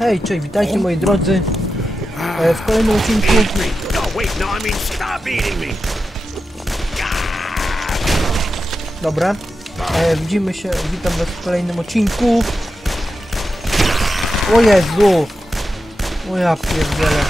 Hej, cześć, witajcie moi drodzy e, w kolejnym odcinku. No, no. Dobra, e, widzimy się, witam was w kolejnym odcinku. O Jezu! O ja pierdzielę.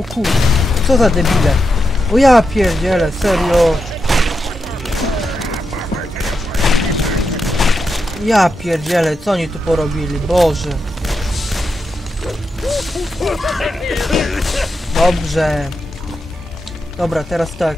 O kur... Co za debile. O ja pierdzielę, serio. Ja pierdzielę, co oni tu porobili, Boże. Dobrze. Dobra, teraz tak.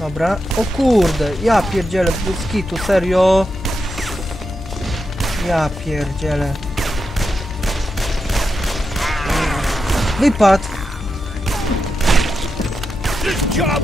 Dobra. O kurde, ja pierdzielę, bez kitu, serio. Ja pierdzielę. Wypad. This job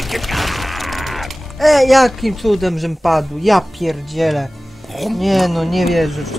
zombies. How you make it? E, jakim cudem, żem padł? Ja pierdzielę. Nie no, nie wierzę w to.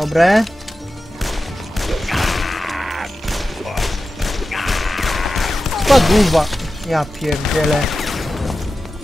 Dobre. Spadłuwa. Ja pierdzielę.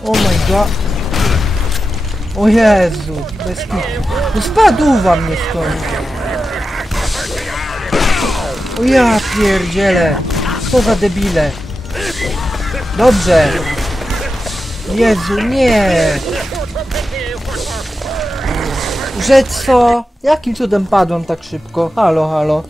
Oh my god. O Jezu, bez kitu. No spadłuwa mnie stąd. O ja pierdzielę. Co za debile. Dobrze. Jezu, nie. Że co? Jakim cudem padłem tak szybko? Halo, halo.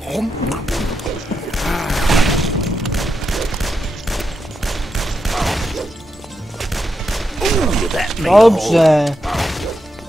Dobrze.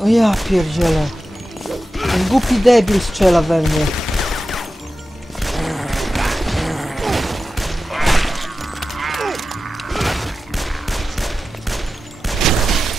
O ja pierdzielę. Ten głupi debil strzela we mnie.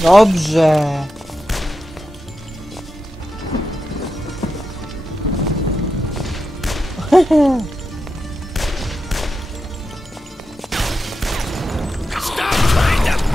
Dobrze.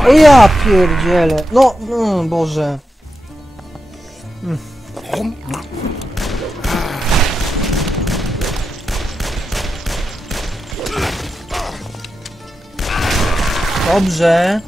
O ja pierdzielę. No, mm, Boże. Dobrze.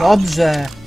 Dobrze.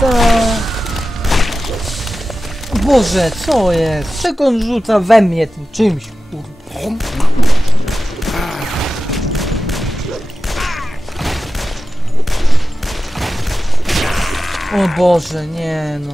Co? Boże, co jest? Czego on rzuca we mnie tym czymś? Kur... O Boże, nie no.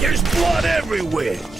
There's blood everywhere.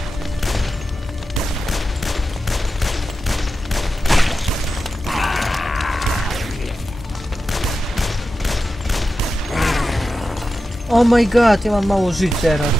Oh my god, ja mam mało żyć teraz.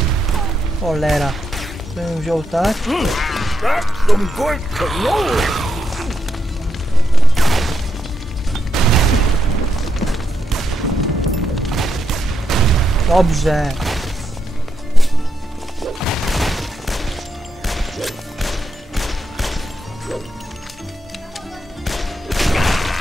Cholera. Co bym wziął tak? Good cannoli. Dobrze.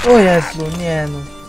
O Jezu, nie no.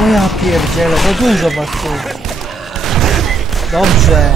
No ja pierdzielę, za dużo was tu. Dobrze.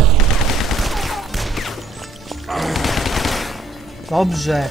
Dobrze.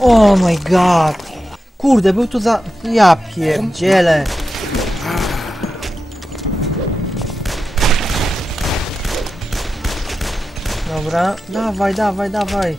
Oh my god. Kurde, był tu za... Ja pierdzielę. Dobra, dawaj, dawaj, dawaj.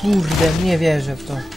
Kurde, nie wierzę w to.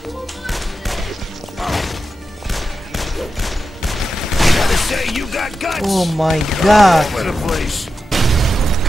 Oh my god.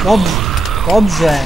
Dobrze, dobrze.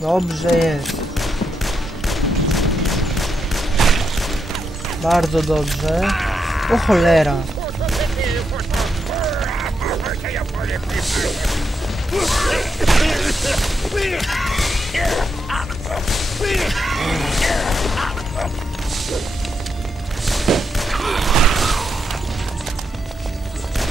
Dobrze jest. Bardzo dobrze. O cholera.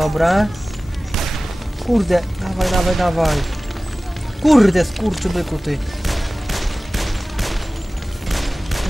Dobra. Kurde, dawaj, dawaj, dawaj. Kurde, skurczybyku ty.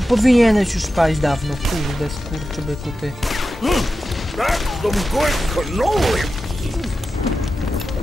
Powinieneś już paść dawno, kurde, skurczybyku ty. Cannoli.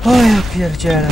O ja pierdzielę.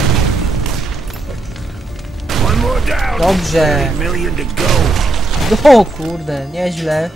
Dobrze. 30 million to go. O kurde, nieźle.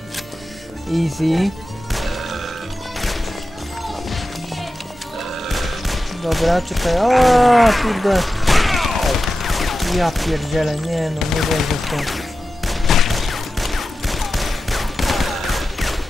Easy. Dobra, czekaj. O kurde. Ja pierdzielę, nie no, nie wierzę w to.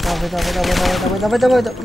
Dawaj, dawaj, dawaj, dawaj, dawaj, dawaj, dawaj.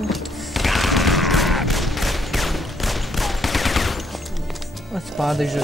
Spadaj, że...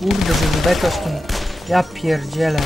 Kurde, że bekasz tym... Ja pierdzielę.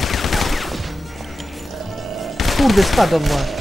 Kurde, spadł mnie.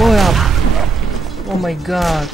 O ja... Oh my god.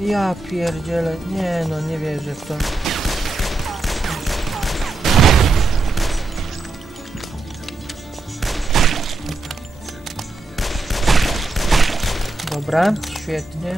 Ja pierdzielę. Nie no, nie wierzę w to. Dobra, świetnie.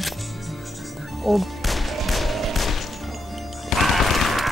O...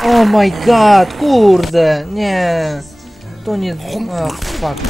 Oh my god, kurde, nie. To nie... Oh, fuck.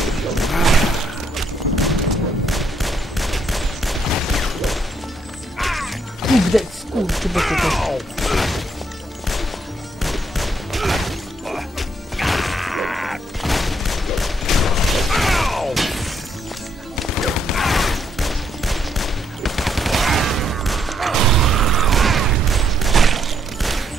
Kurde, skurczy, bo to...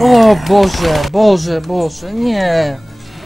O Boże, Boże, Boże, nie.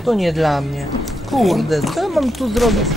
To nie dla mnie. Kurde, co ja mam tu zrobić?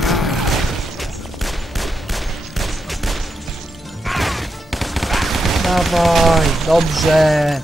Dawaj, dobrze.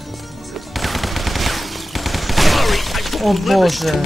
O Boże.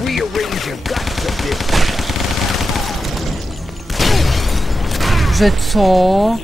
Że co?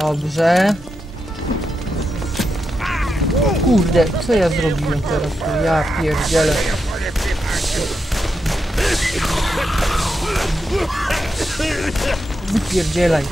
Dobrze. Kurde, co ja zrobiłem teraz? Ja pierdzielę. Wypierdzielaj.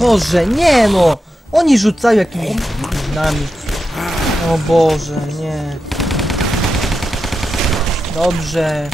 Boże, nie no! Oni rzucają jakimiś nami. O Boże, nie. Dobrze.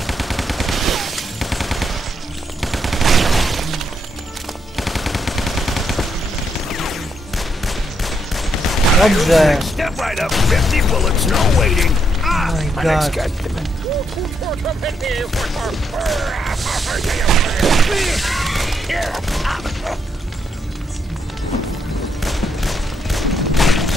Dobrze. Step right up, 50 bullets, waiting. Ah, My God.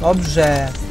Dobrze.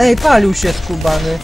Ej, palił się skubany.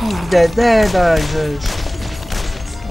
Kurde, dedaj, żeż.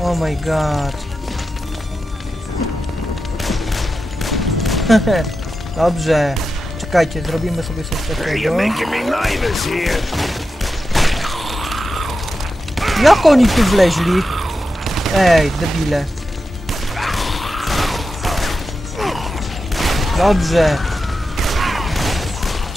Oh my god. Dobrze. Czekajcie, zrobimy sobie coś takiego. Jak oni tu wleźli? Ej, debile. Dobrze.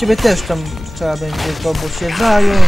Ciebie też tam trzeba będzie to, bo się zająć.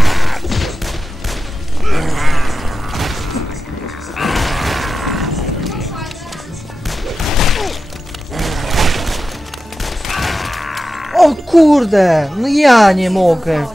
O kurde! No ja nie mogę.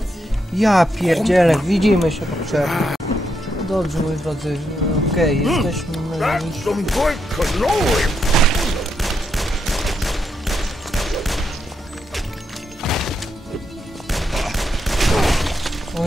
Ja pierdzielę, widzimy się potrzebnie. Dobrze, moi drodzy, okej, jesteśmy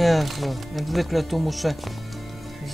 Jezu, jak zwykle tu muszę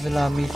zlamić.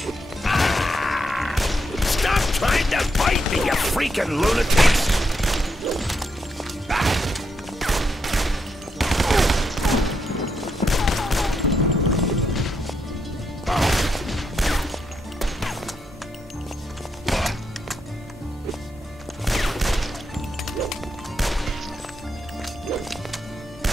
Stop trying to fight me, you freaking lunatics.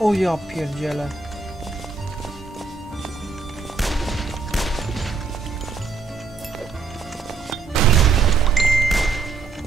O ja pierdzielę.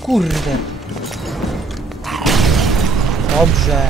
Kurde. Dobrze.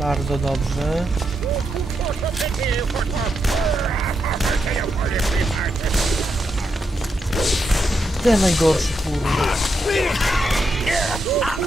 Bardzo dobrze. Ten najgorszy, kurde.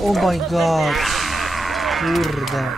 Oh my god. Kurde.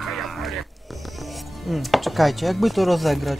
Mm, czekajcie, jakby to rozegrać?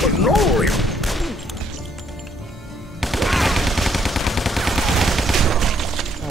Cannoli.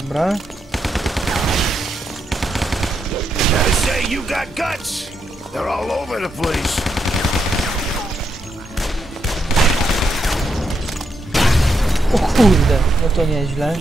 Dobra. Gotta say, you got guts. They're all over the place. O kurde, no to nieźle.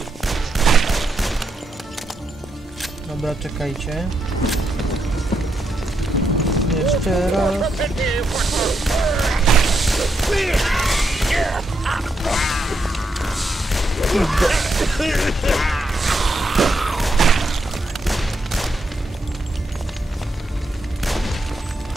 Dobra, czekajcie. Jeszcze raz.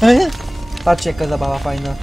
Kurde. Patrzcie jaka zabawa fajna.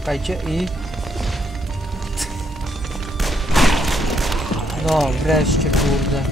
Czekajcie i... No, wreszcie, kurde.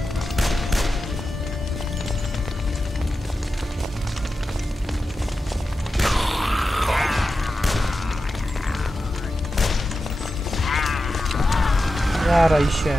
Jaraj się.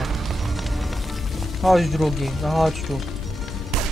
Chodź drugi, no chodź tu.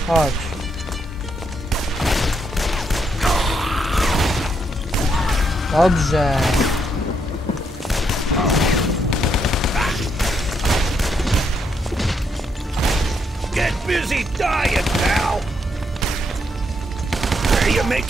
Chodź. Dobrze.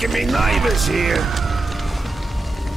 Making me nervous.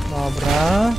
Dobra.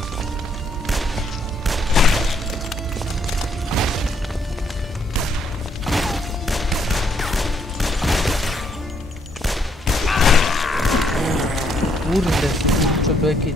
Kurde, kurczę beki.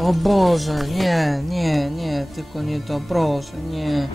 O Boże, nie, nie, nie, tylko nie to, proszę, nie.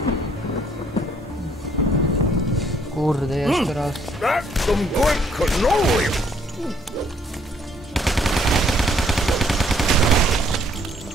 Kurde, jeszcze raz. Some good.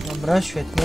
Dobra, świetnie.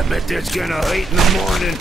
I bet that's gonna hurt in the morning.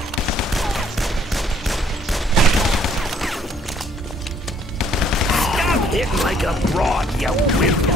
Stop hitting like a broad, you wimp.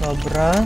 Dobra.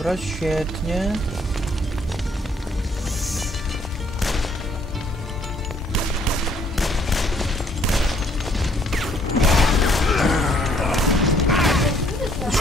Dobra, świetnie.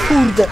Kurde!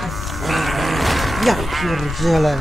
Ja pierdzielę!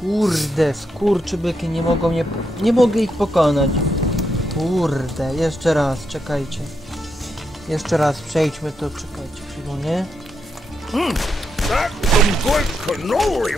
Kurde, skurczybyki nie mogą mnie... Nie mogę ich pokonać. Kurde, jeszcze raz, czekajcie. Jeszcze raz, przejdźmy to, czekajcie chwilę, nie? That's some good cannoli.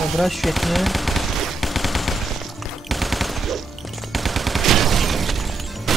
Dobra, świetnie.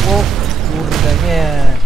O kurde, nie.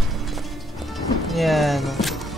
Nie no.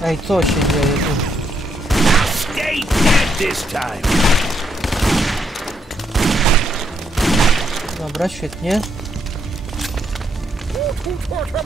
Ej, co się dzieje tu? Stay dead this time. Dobra, świetnie. Dobra,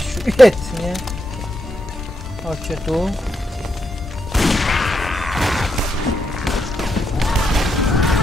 świetnie. Chodźcie tu.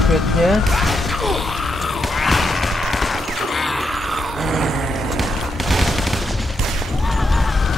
Świetnie.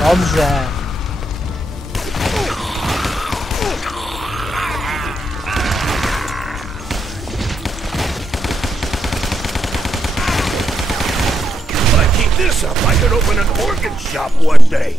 Dobrze. Could open an organ shop one day.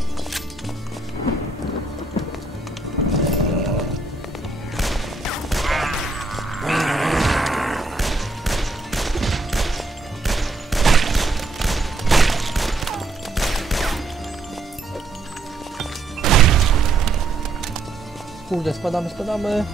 Kurde, spadamy, spadamy.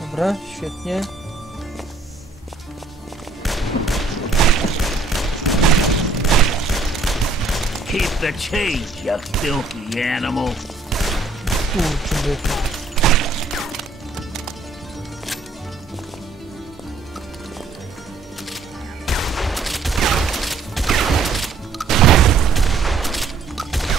Dobra, świetnie. Keep the change, you filthy animal.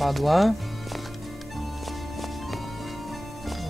Dobra, padła.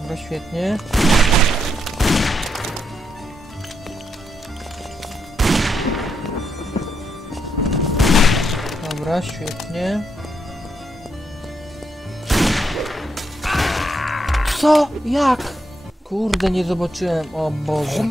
Dobra, świetnie. Dobra, świetnie. Co? Jak? Kurde, nie zobaczyłem. O Boże. Nie,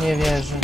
no, nie wierzę.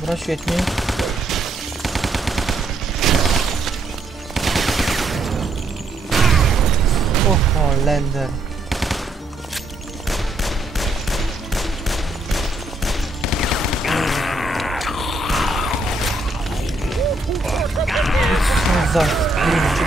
Dobra, świetnie. O, Holender. Co za kurczę.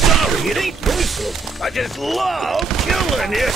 Sorry, it ain't personal. I just love killing you.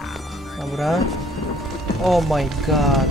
Oh my god.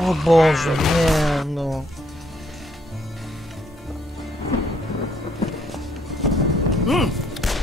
O Boże, nie no.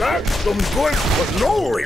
That's some good cannoli.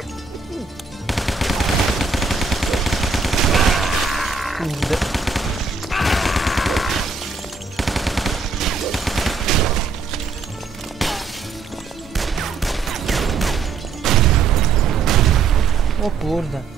O kurde.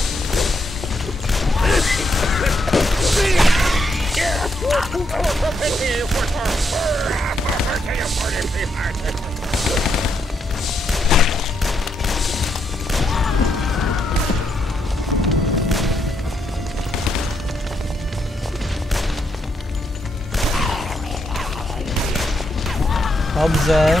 Dobrze.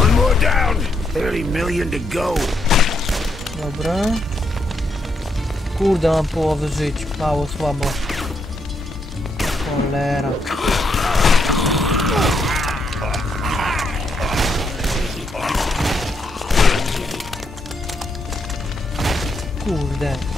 One more down. 30 million to go. Dobra. Kurde, mam połowę żyć. Mało, słabo. Cholera. Kurde.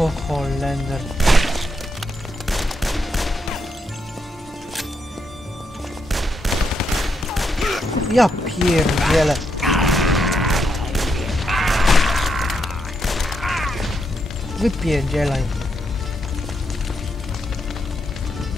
O Holender. Ja pierdzielę. Wypierdzielaj.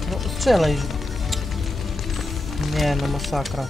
No strzelaj. Nie no masakra.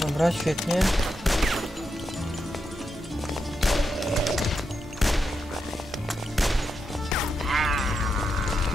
Dobra, świetnie.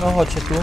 No chodźcie tu.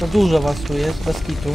To dużo was tu jest, bez kitu.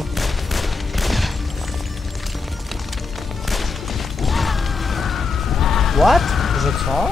What? Że co?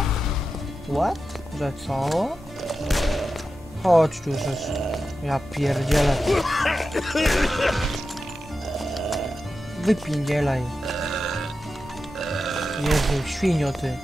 What? Że co? Chodź tu żeż. Ja pierdzielę. Wypindzielaj. Jezu, świnio ty.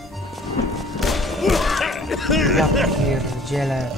Ja pierdzielę.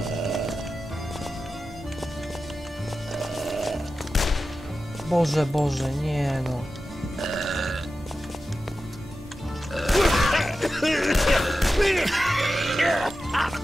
Boże, Boże, nie no.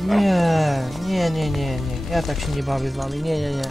Nie, nie, nie, nie, nie. Ja tak się nie bawię z wami. Nie, nie, nie.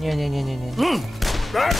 Nie, nie, nie, nie, nie. That's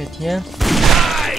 Dobra, świetnie. Ah,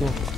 you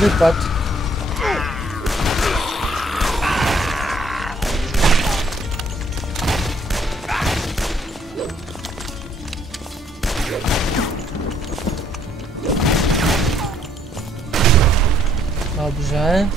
Wypad. Dobrze.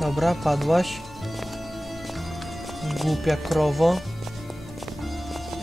Dobra, padłaś. Głupia krowo.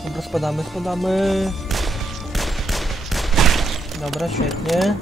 Dobra, spadamy, spadamy. Dobra, świetnie.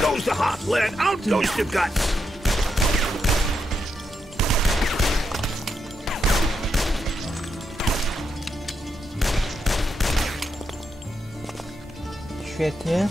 Goes the lead, out goes the guts. Świetnie.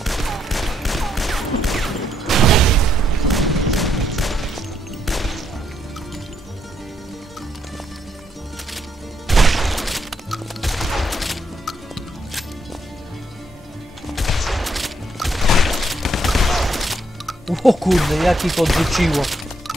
O kurde, jak ich odrzuciło.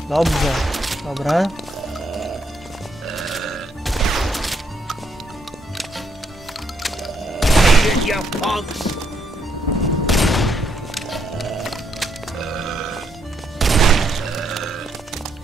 Dobrze, dobra.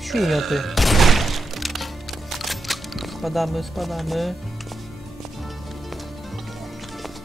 Świnio ty. Spadamy, spadamy.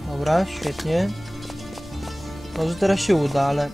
Dobra, świetnie. Może teraz się uda, ale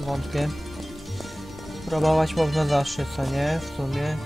wątpię. Próbować można zawsze, co nie? W sumie.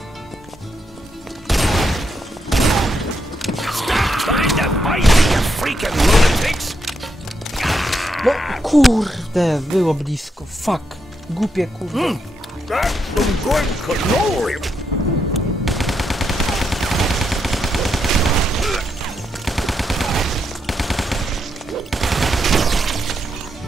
No kurde, było blisko. Fuck. Głupie kurde. That's some good cannoli!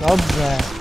Dobrze.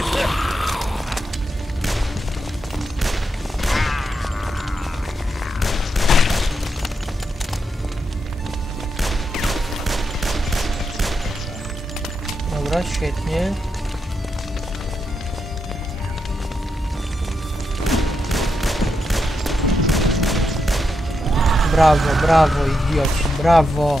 Brawo.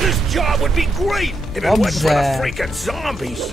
This job would be great if it wasn't for the freaking zombies!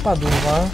Spadła.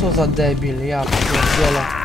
Co za debil, ja pierdzielę.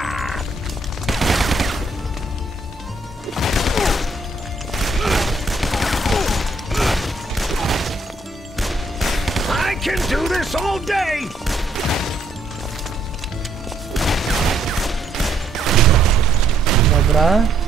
All day! Dobra.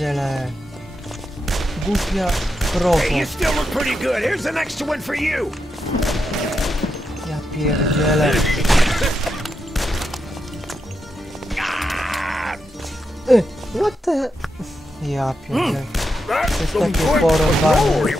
Pierdzielę. Głupia krowa. Hey, you still look pretty good. Here's the next one for you. Ja pierdzielę. What the... Ja pierdzielę. Hmm. That's some takie good porąbane. cannoli.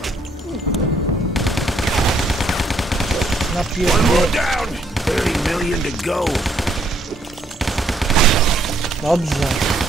Na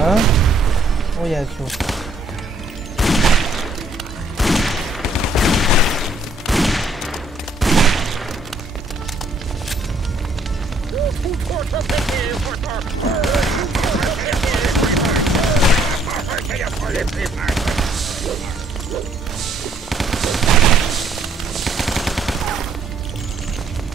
Dobra. O Jezu.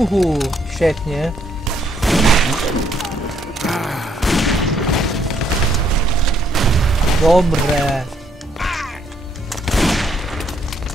Uhu, świetnie. Dobre.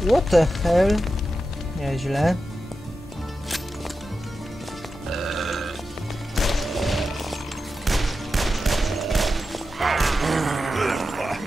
What the hell? Nieźle.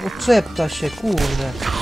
Uczepta się, kurde.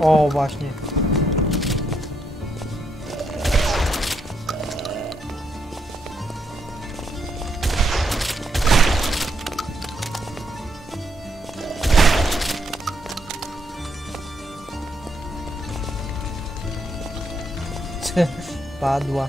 O, właśnie. Padła.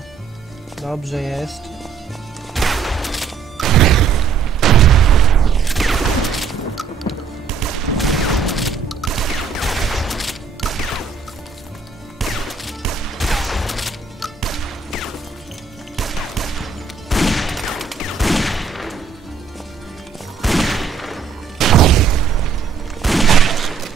Dobrze jest.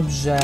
Dobrze.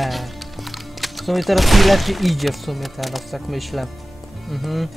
W sumie teraz mi lepiej idzie w sumie teraz, tak myślę. Mhm.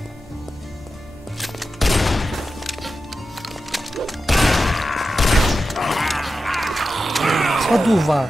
Ładuwa.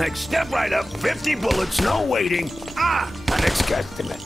All right, who's next? Step right up. 50 bullets, no waiting. Ah, my next guesstimate.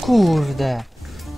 Kurde.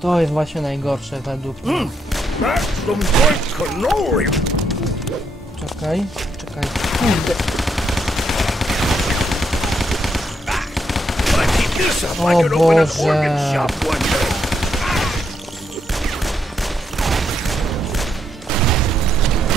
To jest właśnie najgorsze według mnie. That's some good cannoli. Czekaj, czekaj. Kurde. If I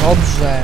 Dobrze.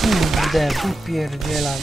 Kurde, wypierdzielam.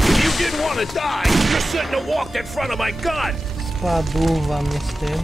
If you didn't want to die, you shouldn't have walked in front of my gun. Spadła mnie z tym.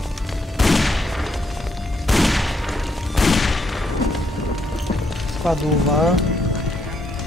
Spadła.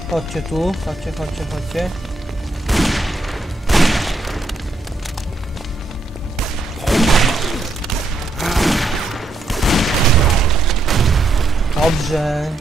Chodźcie tu, chodźcie, chodźcie, chodźcie. Dobrze.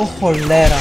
O cholera.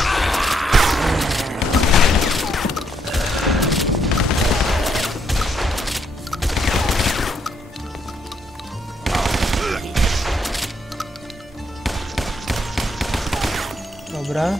Dobra.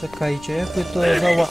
Czekajcie, jakby to zała...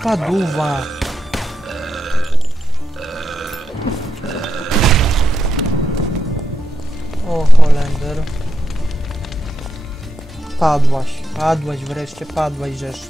Spadła. Padłaś, padłaś wreszcie, padłaś rzecz.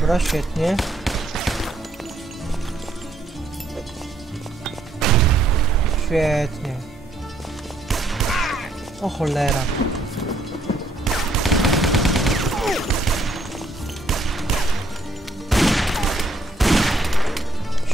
Dobra, świetnie. Świetnie. O cholera.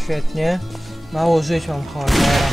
Świetnie. Mało żyć mam cholera.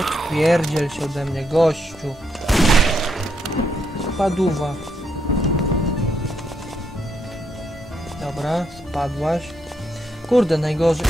Odpierdziel się ode mnie, gościu. Spadła. Dobra, spadłaś. Kurde, najgorzej.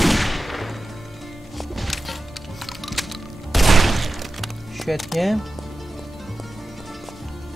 Świetnie.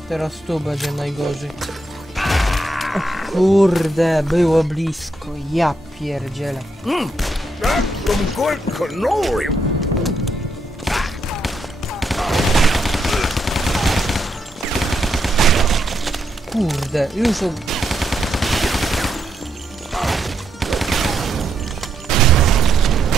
Teraz tu będzie najgorzej. O kurde, było blisko. Ja pierdzielę. Good cannoli. Kurde, już.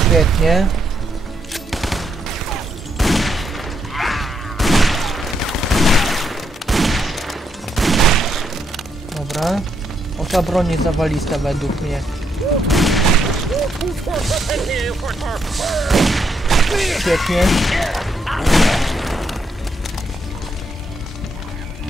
Świetnie. Dobra. O ta broń jest zawalista według mnie. Świetnie.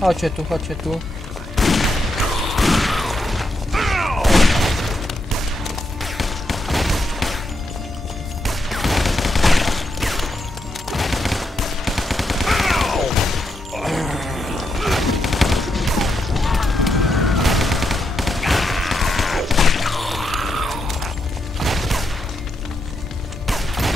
Chodźcie tu, chodźcie tu.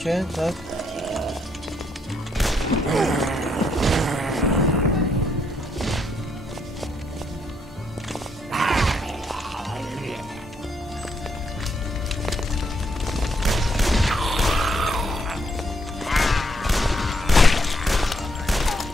O, czekajcie, tak.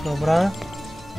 Dobra.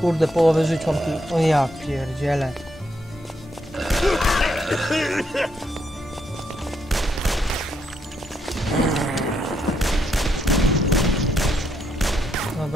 Kurde, połowę życia mam tu. O ja pierdzielę.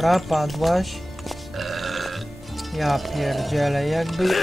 Dobra, padłaś. Ja pierdzielę, jakby...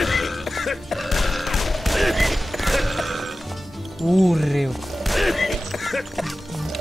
Urył.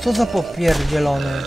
Co za popierdzielony.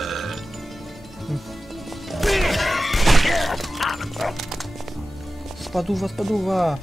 Spaduwa, spaduwa.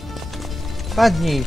Padnij.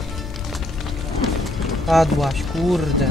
Padłaś, kurde.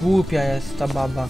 Głupia jest ta baba.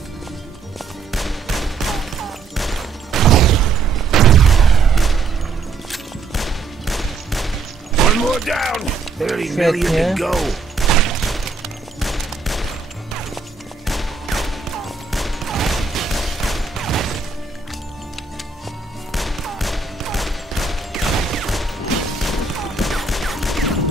More down. 30 million to go.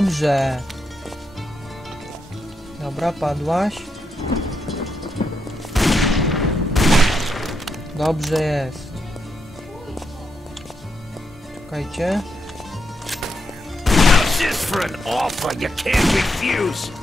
Dobrze. Dobra, padłaś. Dobrze jest. Czekajcie. This for an offer you can't refuse?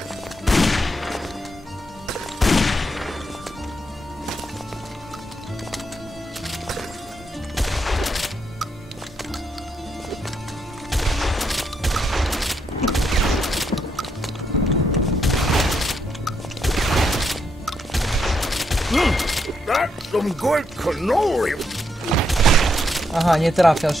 Aha, nie trafiasz.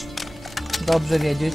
Dobrze wiedzieć.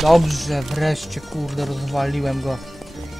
Dobrze, wreszcie, kurde, rozwaliłem go.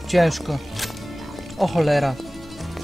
Ciężko. O cholera.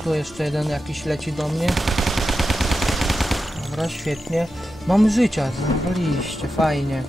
Tu jeszcze jeden jakiś leci do mnie. Dobra, świetnie. Mamy życia, zawaliście, fajnie.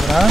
Dobra.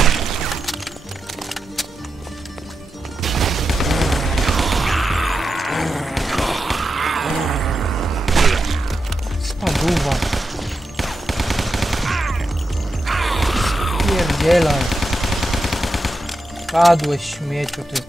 Padłeś śmieciu ty.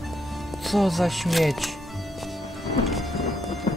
Co za śmieć.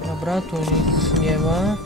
Dobra, tu nic nie ma.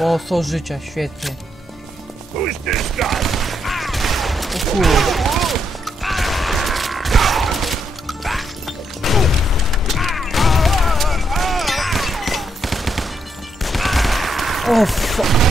O, so życia, świetnie. O kurde.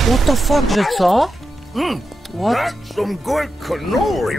What the fuck, że co? What? That's some good cannoli.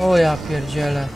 O ja pierdzielę.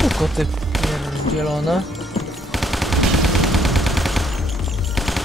Suko ty pierdzielona.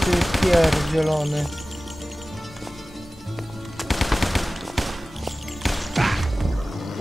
Ty pierdzielony.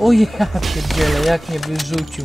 O ja pierdzielę, jak mnie wyrzucił.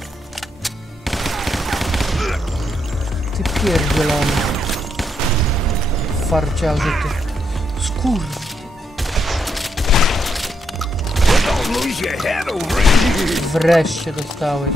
Ty pierdzielony. Farciarzu ty. Skur... Wreszcie dostałeś.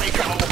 He comes.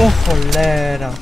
O cholera.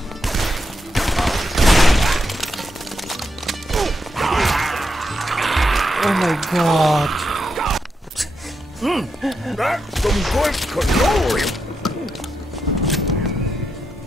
Oh my god. That's some good cannoli.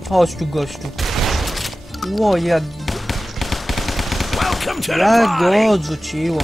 Chodź tu, gościu. Ło, the jak go odrzuciło.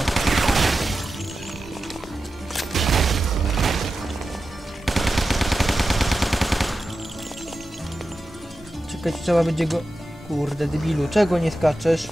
Czekać, trzeba będzie go... Kurde, debilu, czego nie skaczesz?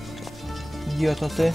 Idioto ty.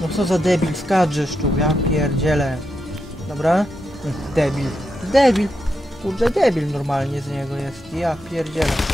No co za debil, skaczesz tu, ja pierdzielę. Dobra? Debil. Debil. Kurde, debil normalnie z niego jest. Ja pierdzielę.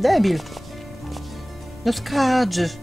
No debil. No skaczesz.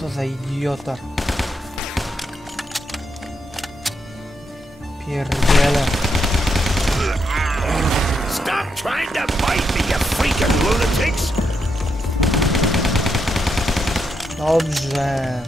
Co za idiota. Pierdzielę. Stop trying to fight me, you freaking lunatics! Dobrze.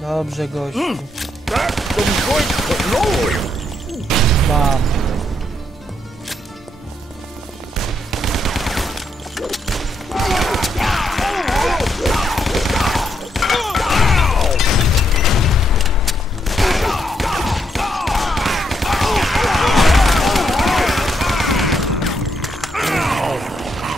Dobrze, gościu. That's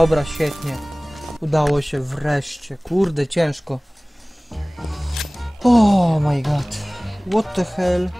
Dobra, świetnie. Udało się wreszcie. Kurde, ciężko. Oh my god. What the hell?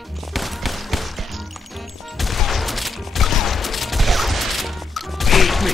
Eat me.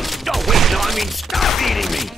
Wait, I mean stop eating me.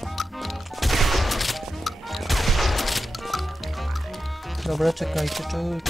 Dobra, czekajcie. Tu,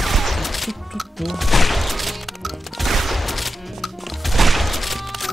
tu, tu.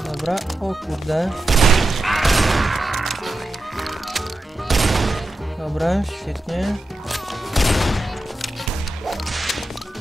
Dobra, o kurde. Dobra, świetnie.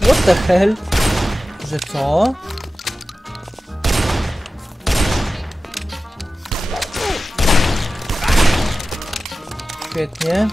What the hell? Że co? Świetnie.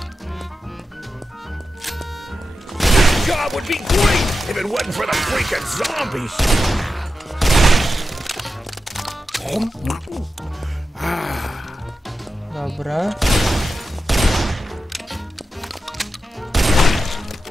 Job would be great if it wasn't for the freaking zombies. Dobra.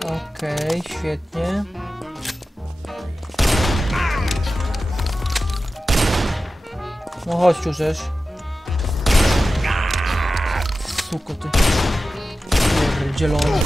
Okej, świetnie. No chodź tu żeż. Suko ty. Pierdzielony.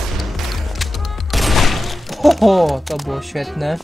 Oho, to było świetne.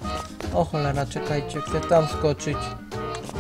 O cholera, czekajcie, chcę tam skoczyć.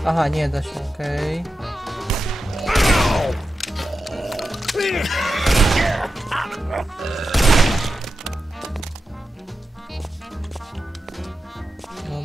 Aha, nie da się, okej.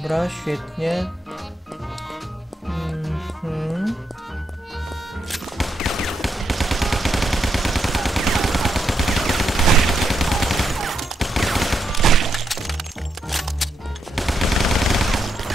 Dobra, świetnie. Mhm.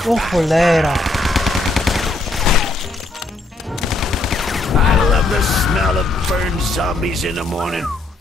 O cholera!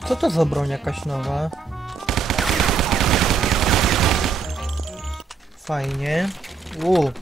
Co to za broń jakaś nowa? Fajnie. U,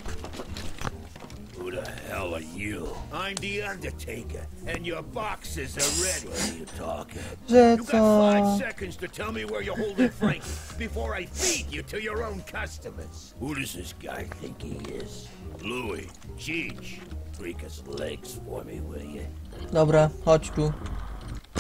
Who the hell are you? I'm the Undertaker, and your boxes are ready. What are you talking? że You got co? five seconds to tell me where you're holding Frankie before I feed you to your own customers. Who does this guy think he is? Louis, Cheech, break his legs for me, will you? Dobra, chodź tu.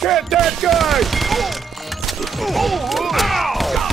Get that guy! Lit him up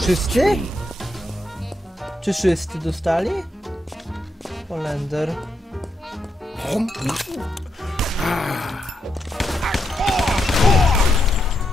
Wszyscy? Czy wszyscy dostali? Holender.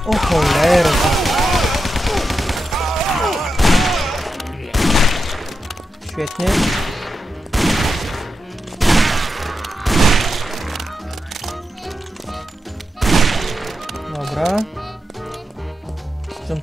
O cholera. Świetnie.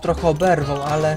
Trochę oberwał, ale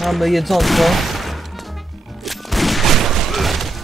mamy jedzonko.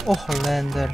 O Holender.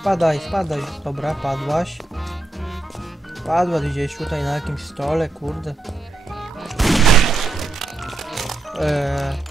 Spadaj, spadaj. Dobra, padłaś. Padła gdzieś tutaj na jakimś stole, kurde. Eee.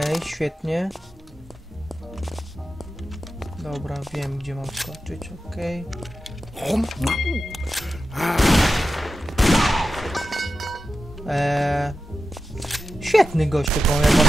Okej, świetnie. Dobra, wiem gdzie mam skoczyć, okej. Eee, świetny gościu, powiem wam.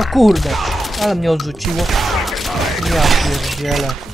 O kurde, ale mnie odrzuciło. Ja pierdzielę.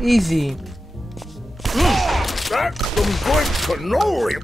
Easy. That's some good cannoli.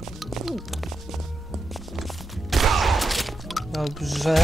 Dobrze.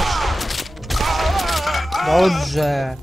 Dobrze.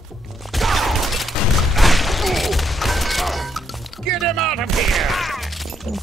Get him out of here.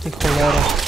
Ty cholera.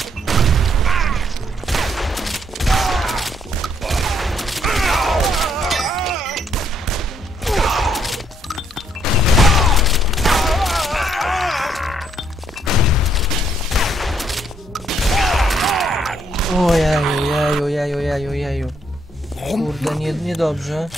Nie, niedobrze.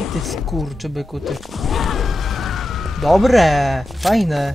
I ty skurczy byku, ty. Dobre, fajne.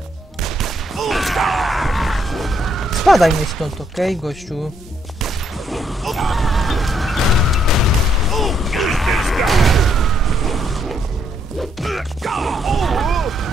Spadaj mnie stąd, okej, gościu.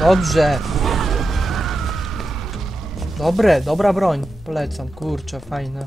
Dobrze. Dobre, dobra broń. Polecam, kurczę, fajne.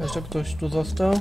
Jeszcze ktoś tu został?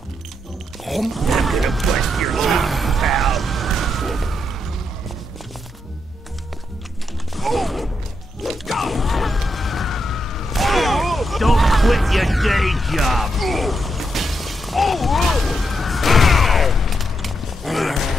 Don't quit your day job.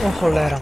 O cholera.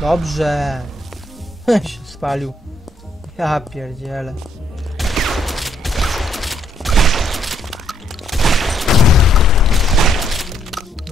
Dobrze. się spalił. Ja pierdzielę.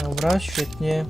Dobra, świetnie.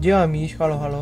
Gdzie mam iść? Halo, halo.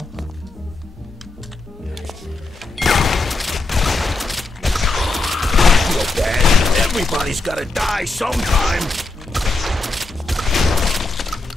Everybody's gotta die sometime.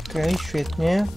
Okej, świetnie.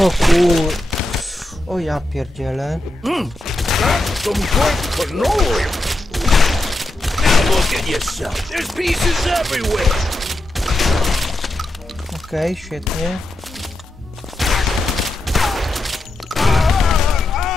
O kur... O ja pierdzielę. Hmm, that's some good cannoli. Now look at yourself. There's pieces everywhere. Okej, świetnie.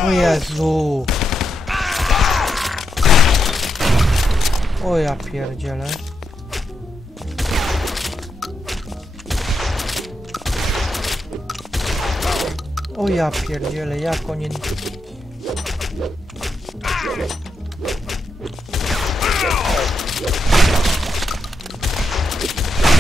O Jezu. O ja pierdzielę. O ja pierdzielę, jak oni...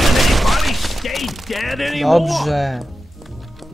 Anybody stay dead anymore? Dobrze.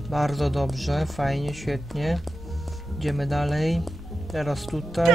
Bardzo dobrze, fajnie, świetnie. Idziemy dalej. Teraz tutaj.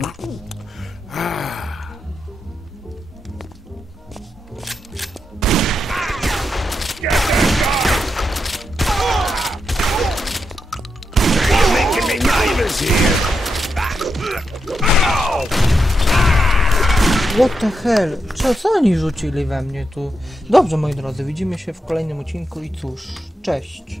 Hell? Co, co oni rzucili we mnie tu? Dobrze, moi drodzy, widzimy się w kolejnym odcinku i cóż, cześć.